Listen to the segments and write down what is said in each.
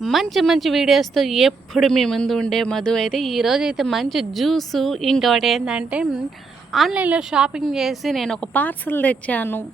మంచి మంచి వీడియోస్తో ఎప్పుడు మీ ముందు ఉండే మధు అయితే ఈరోజైతే మంచి జ్యూసు. ఇంకొకటి ఏంటంటే ఆన్లైన్లో షాపింగ్ చేసి నేను ఒక పార్సల్ తెచ్చాను.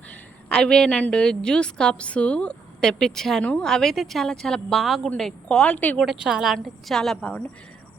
అవేనండి జ్యూస్ కప్స్ తెప్పించాను. అవైతే చాలా చాలా బాగుండే. క్వాలిటీ కూడా చాలా అంటే చాలా బాగుండే.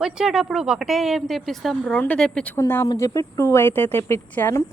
వచ్చేటప్పుడు ఒకటే ఏం తెప్పిస్తాం? రెండు తెప్పించుకుందామని చెప్పి టూ అయితే తెప్పించాను.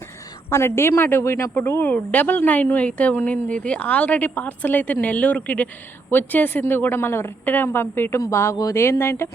మన డీమార్ట్ పోయినప్పుడు డబల్ నైన్ అయితే ఉండింది ఇది. ఆల్రెడీ పార్సల్ అయితే నెల్లూరుకి వచ్చేసింది కూడా మళ్ళీ రిటర్న్ పంపించడం బాగోదు. ఏంటంటే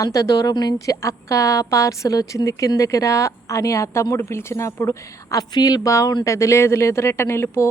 అంత దూరం నుంచి అక్క పార్సల్ వచ్చింది కిందకి రా అని ఆ తమ్ముడు పిలిచినప్పుడు ఆ ఫీల్ బాగుంటుంది. లేదు లేదు రిటర్న్ వెళ్ళిపో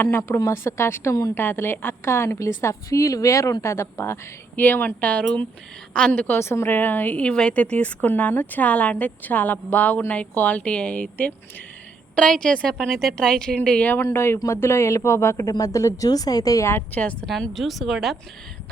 అన్నప్పుడు మస్తు కష్టం ఉంటుందిలే అక్క అని పిలిస్తే ఆ ఫీల్ వేరు ఉంటుందప్ప ఏమంటారు? అందుకోసం ఇవైతే తీసుకున్నాను. చాలా అంటే చాలా బాగున్నాయి. క్వాలిటీ అయితే ట్రై చేసే పని అయితే ట్రై చేయండి. ఏమండో ఈ మధ్యలో వెళ్ళిపోబాకండి మధ్యలో జ్యూస్ అయితే యాడ్ చేస్తున్నాను. జ్యూస్ కూడా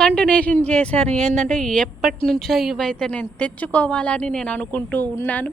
కంటిన్యూషన్ చేశాను. ఏంటంటే ఎప్పటి నుంచో ఇవైతే నేను తెచ్చుకోవాలని నేను అనుకుంటూ ఉన్నాను.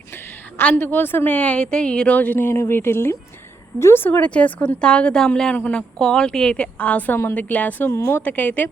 అందుకోసమే అయితే ఈరోజు నేను వీటిల్ని జ్యూస్ కూడా చేసుకుని తాగుదాంలే అనుకున్న క్వాలిటీ అయితే ఆసం ఉంది. గ్లాసు మూతకైతే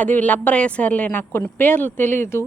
అది లబ్బర్ వేసారులే నాకు కొన్ని పేర్లు తెలీదు.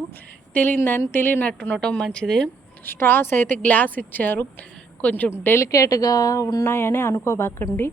తెలియదని తెలియనట్టు ఉండటం మంచిది. స్ట్రాస్ అయితే గ్లాస్ ఇచ్చారు. కొంచెం డెలికేట్గా ఉన్నాయని అనుకోబాకండి.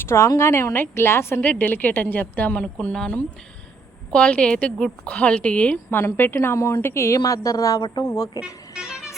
స్ట్రాంగ్గానే ఉన్నాయి. గ్లాస్ అంటే డెలికేట్ అని చెప్దాం అనుకున్నాను. క్వాలిటీ అయితే గుడ్ క్వాలిటీ. మనం పెట్టిన అమౌంట్కి ఏం అద్దరు రావటం? ఓకే.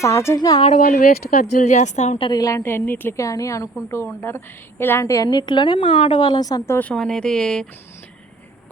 సహజంగా ఆడవాళ్ళు వేస్ట్ ఖర్చులు చేస్తూ ఉంటారు. ఇలాంటి అన్నిటికీ అని అనుకుంటూ ఉంటారు. ఇలాంటి అన్నిటిలోనే మా ఆడవాళ్ళ సంతోషం అనేది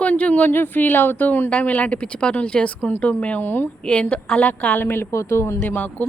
కొంచెం కొంచెం ఫీల్ అవుతూ ఉంటాం. ఇలాంటి పిచ్చి పనులు చేసుకుంటూ మేము ఏందో అలా కాలం వెళ్ళిపోతూ ఉంది మాకు.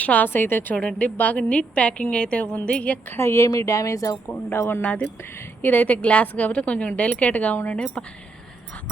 స్ట్రాస్ అయితే చూడండి బాగా నీట్ ప్యాకింగ్ అయితే ఉంది. ఎక్కడ ఏమీ డ్యామేజ్ అవ్వకుండా ఉన్నది. ఇదైతే గ్లాస్ కాబట్టి కొంచెం డెలికేట్గా ఉండండి.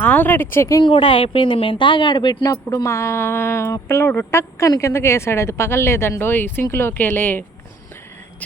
ఆల్రెడీ చెకింగ్ కూడా అయిపోయింది. మేము తాగాడు పెట్టినప్పుడు మా పిల్లోడు టక్కని కిందకి వేసాడు. అది పగలలేదండో ఈ సింక్లోకేలే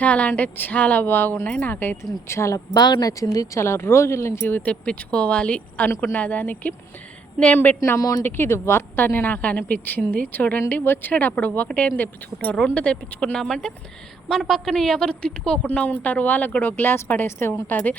చాలా అంటే చాలా బాగున్నాయి. నాకైతే చాలా బాగా నచ్చింది. చాలా రోజుల నుంచి తెప్పించుకోవాలి అనుకున్న దానికి. నేను పెట్టిన అమౌంట్కి ఇది వర్త్ అని నాకు అనిపించింది. చూడండి వచ్చేటప్పుడు ఒకటేం తెప్పించుకుంటాం రెండు తెప్పించుకున్నామంటే మన పక్కన ఎవరు తిట్టుకోకుండా ఉంటారు వాళ్ళకి కూడా ఒక గ్లాస్ పడేస్తే ఉంటుంది.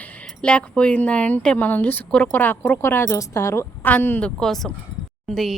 లేకపోయిందంటే మనం చూసి కురకుర కురకుర చూస్తారు. అందుకోసం ఇది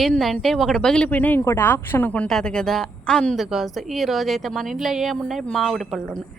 ఏంటంటే ఒకటి పగిలిపోయినా ఇంకోటి ఆప్షన్కి ఉంటుంది కదా అందుకోసం. ఈ రోజైతే మన ఇంట్లో ఏమున్నాయి? మామిడి పళ్ళు ఉన్నాయి.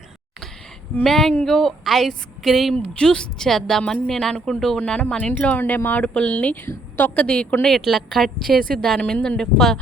మ్యాంగో ఐస్ క్రీమ్ జ్యూస్ చేద్దామని నేను అనుకుంటూ ఉన్నాను. మన ఇంట్లో ఉండే మామిడి పళ్ళని తొక్క తీయకుండా ఇట్లా కట్ చేసి దాని మీద ఉండే ఫ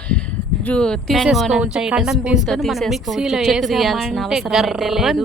జూ తీసేసుకోవచ్చు. కండం తీసుకొని మనం మిక్సీలో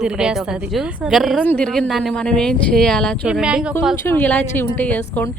తిరిగేస్తుంది. గర్రం తిరిగిన దాన్ని మనం ఏం చేయాలా చూడండి. కొంచెం ఇలాచి ఉంటే వేసుకోండి.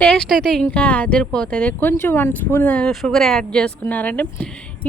టేస్ట్ అయితే ఇంకా అదిరిపోతుంది. కొంచెం వన్ స్పూన్ షుగర్ యాడ్ చేసుకున్నారంటే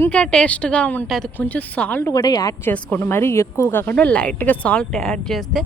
ఇంకా టేస్ట్గా ఉంటుంది. కొంచెం సాల్ట్ కూడా యాడ్ చేసుకోండి. మరీ ఎక్కువ కాకుండా లైట్గా సాల్ట్ యాడ్ చేస్తే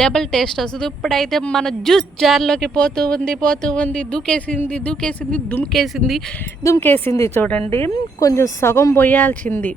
డబల్ టేస్ట్ వస్తుంది. ఇప్పుడైతే మన జ్యూస్ జార్లోకి పోతూ ఉంది పోతూ ఉంది. దూకేసింది దూకేసింది దుమికేసింది దుమికేసింది చూడండి. కొంచెం సగం పోయాల్సింది.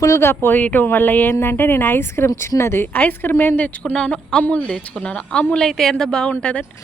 ఫుల్గా పోయటం వల్ల ఏంటంటే నేను ఐస్ క్రీమ్ చిన్నది. ఐస్ క్రీమ్ ఏం తెచ్చుకున్నాను అమూల్ తెచ్చుకున్నాను. అమూల్ అయితే ఎంత బాగుంటుందంటే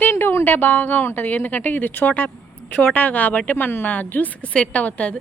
తింటూ ఉంటే బాగా ఉంటుంది. ఎందుకంటే ఇది చోటా చోటా కాబట్టి మన జ్యూస్కి సెట్ అవుతుంది.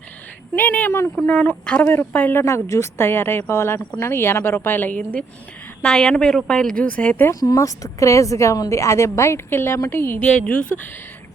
నేనేమనుకున్నాను అరవై రూపాయల్లో నాకు జ్యూస్ తయారైపోవాలనుకున్నాను ఎనభై రూపాయలు అయ్యింది నా ఎనభై రూపాయల జ్యూస్ అయితే మస్తు క్రేజ్గా ఉంది. అదే బయటికి వెళ్ళామంటే ఇదే జ్యూస్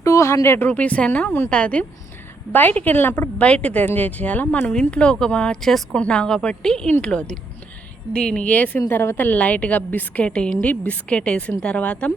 టూ హండ్రెడ్ రూపీస్ అయినా ఉంటుంది. బయటికి వెళ్ళినప్పుడు బయటది ఎంజాయ్ చేయాలి? మనం ఇంట్లో ఒక చేసుకుంటున్నాం కాబట్టి ఇంట్లోది. దీన్ని వేసిన తర్వాత లైట్గా బిస్కెట్ వేయండి. బిస్కెట్ వేసిన తర్వాత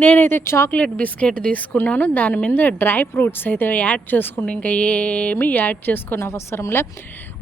నేనైతే చాక్లెట్ బిస్కెట్ తీసుకున్నాను. దాని మీద డ్రై ఫ్రూట్స్ అయితే యాడ్ చేసుకుని ఇంకా ఏమీ యాడ్ చేసుకుని అవసరంలే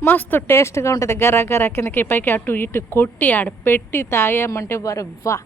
మస్తు టేస్ట్గా ఉంటుంది. గర గర కిందకి పైకి అటు ఇటు కొట్టి ఆడ పెట్టి తాగామంటే వరే వా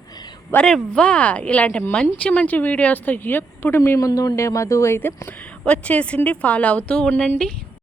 వరే వా. ఇలాంటి మంచి మంచి వీడియోస్తో ఎప్పుడు మీ ముందు ఉండే మధు అయితే వచ్చేసిండి ఫాలో అవుతూ ఉండండి.